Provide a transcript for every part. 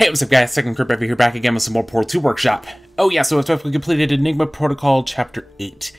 Hey, what's up guys? Second Kirby Ever here back again with some more Portal 2 Workshop. Oh yeah, so I've completed Enigma Protocol Chapter 8.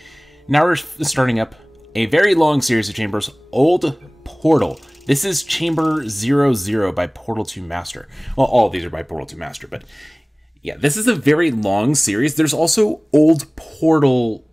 Now we're starting up a very long series of chambers, Old Portal. This is Chamber 00 by Portal 2 Master. Well, all of these are by Portal 2 Master, but yeah, this is a very long series. There's also Old Portal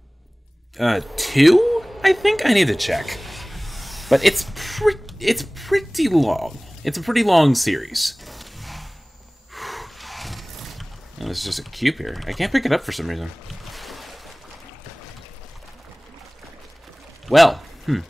uh, 2, I think? I need to check. But it's, pre it's pretty long. It's a pretty long series. Oh, there's just a cube here. I can't pick it up for some reason. Well, hmm.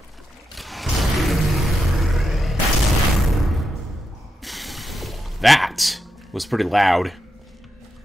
That was pretty loud.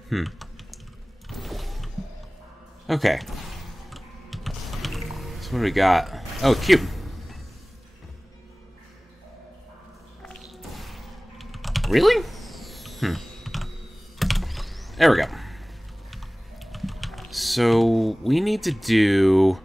Hmm. Okay. So what do we got? Oh, cube. Really? Hmm. There we go. So, we need to do...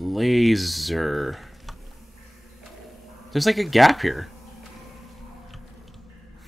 Laser... There's like a gap here.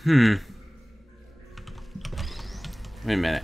Hmm. Wait a minute.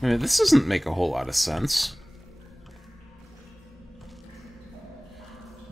A minute, this doesn't make a whole lot of sense.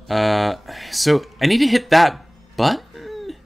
Uh, so I need to hit that button?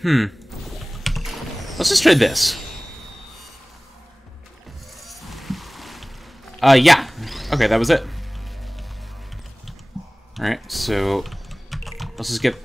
Hmm. Let's just try this. Uh, yeah. Okay, that was it. Alright, so... Let's just get...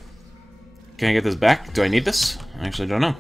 Can I get this back? Do I need this? I actually don't know.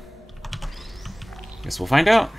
Guess we'll find out.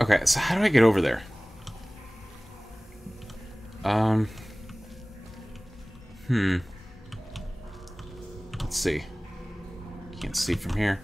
Okay, so how do I get over there? Um... Hmm. Let's see. Can't see from here.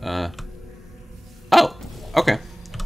Uh. Oh! Okay.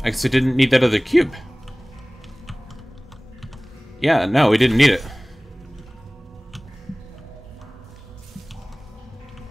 I guess we didn't need that other cube. Yeah, no, we didn't need it.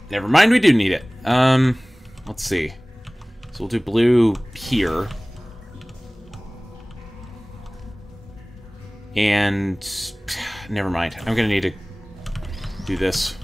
Never mind, we do need it. Um, let's see. So we'll do blue here. And... Never mind. I'm gonna need to do this.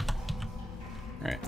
Alright.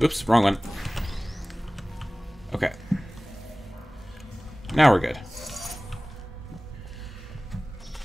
Oops, wrong one. Okay. Now we're good.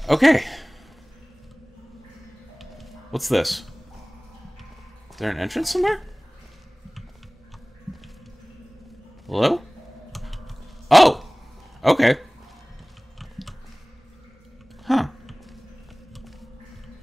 Okay. What's this? Is there an entrance somewhere? Hello? Oh! Okay.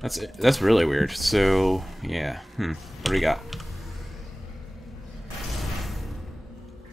That's that's really weird. So, yeah. Hmm. What do we got?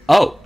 Oh!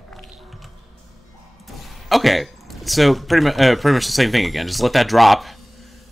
Okay. So, pretty much, uh, pretty much the same thing again. Just let that drop,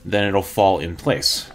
then it'll fall in place.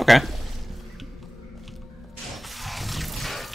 Okay.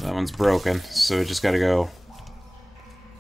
That one's broken, so we just gotta go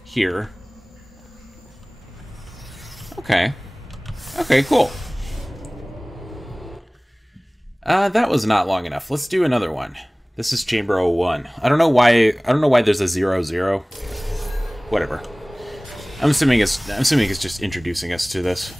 here. Okay. Okay, cool. Uh, that was not long enough. Let's do another one. This is Chamber 01. I don't know why I don't know why there's a 00. Zero. Whatever. I'm assuming it's I'm assuming it's just introducing us to this.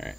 Alright.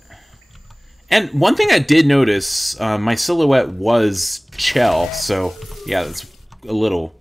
And one thing I did notice, uh, my silhouette was Chell, so yeah, that's a little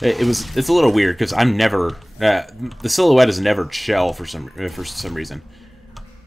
it, it was it's a little weird because I'm never uh, the silhouette is never Chell for some for some reason.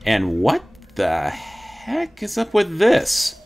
And what the heck is up with this?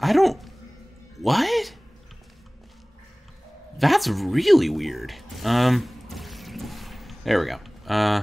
I don't... What? That's really weird. Um, there we go. Uh,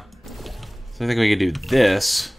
so I think we can do this.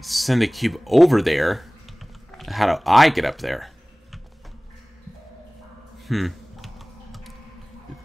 Send the cube over there. How do I get up there? Hmm.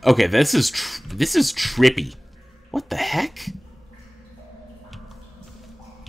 Okay, this is this is trippy. What the heck?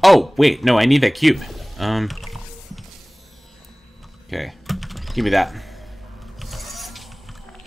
Oh, wait, no, I need that cube. Um. Okay. Give me that.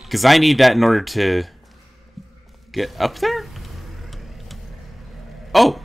Because I need that in order to get up there? Oh!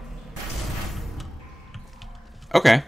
Okay.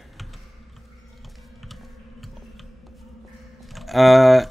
Uh,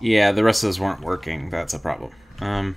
yeah, the rest of those weren't working. That's a problem. Um,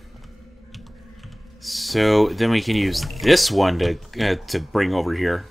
so then we can use this one to uh, to bring over here.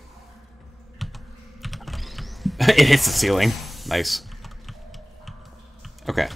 it hits the ceiling. Nice. Okay.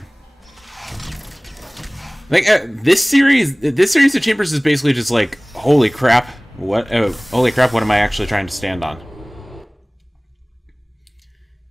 Like uh, this series, this series of chambers is basically just like, holy crap, what? Oh, holy crap, what am I actually trying to stand on?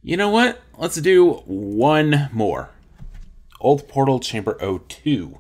You know what? Let's do one more. Old Portal Chamber 02.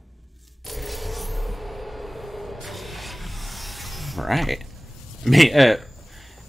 All right. I mean, uh,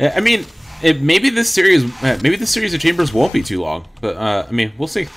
I mean, it, maybe this series, uh, maybe this series of chambers won't be too long, but uh, I mean, we'll see.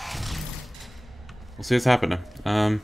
We'll see what's happening. Um,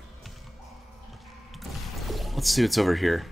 let's see what's over here.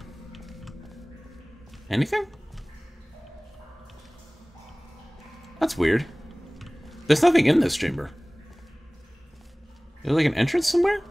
Anything? That's weird. There's nothing in this chamber. Is there like an entrance somewhere?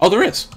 Oh, there is.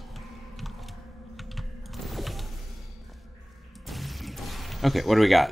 Okay, what do we got?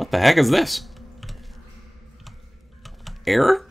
What the heck is this? Error?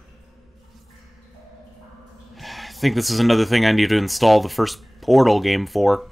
I think this is another thing I need to install the first Portal game for.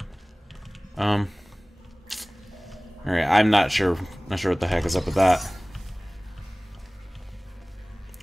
Um. Alright, I'm not sure. Not sure what the heck is up with that.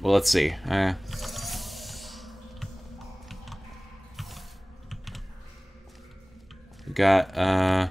Well, let's see. Uh, we got, uh...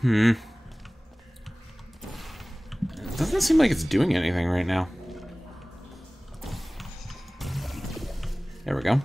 Hmm. Doesn't seem like it's doing anything right now. There we go.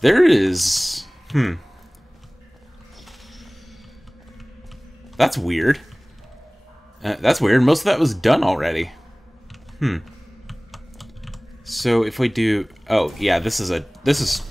There is... Hmm. That's weird. Uh, that's weird. Most of that was done already. Hmm. So if we do... Oh, yeah, this is a... This is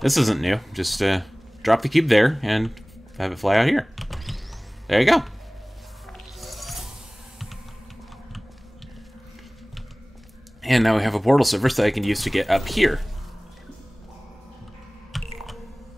this isn't new. Just uh, drop the cube there and have it fly out here. There you go. And now we have a portal surface that I can use to get up here.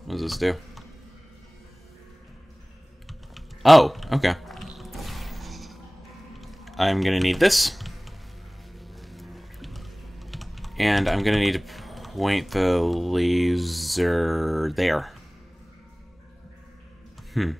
What does this do? Oh, okay. I'm gonna need this. And I'm gonna need to point the laser there. Hmm.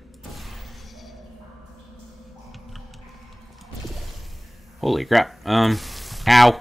Holy crap. Um, ow.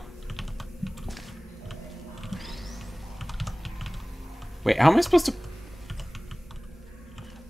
Wait, how am I supposed to...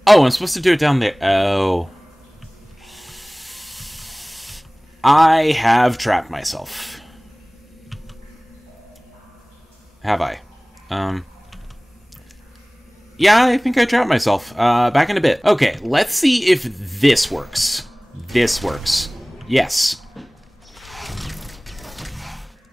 Oh, I'm supposed to do it down there. Oh. I have trapped myself. Have I? Um... Yeah, I think I trapped myself. Uh, back in a bit. Okay, let's see if this works. This works. Yes.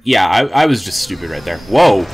Yeah, I, I was just stupid right there. Whoa.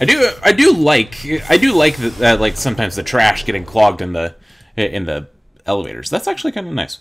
I do I do like I do like that like sometimes the trash getting clogged in the in the elevators. That's actually kind of nice.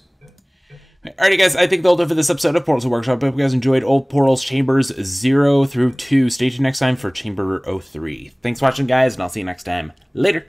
Alrighty, guys, I think that'll do for this episode of Portals Workshop. I hope you guys enjoyed Old Portals Chambers 0 through 2. Stay tuned next time for Chamber 03. Thanks for watching, guys, and I'll see you next time. Later.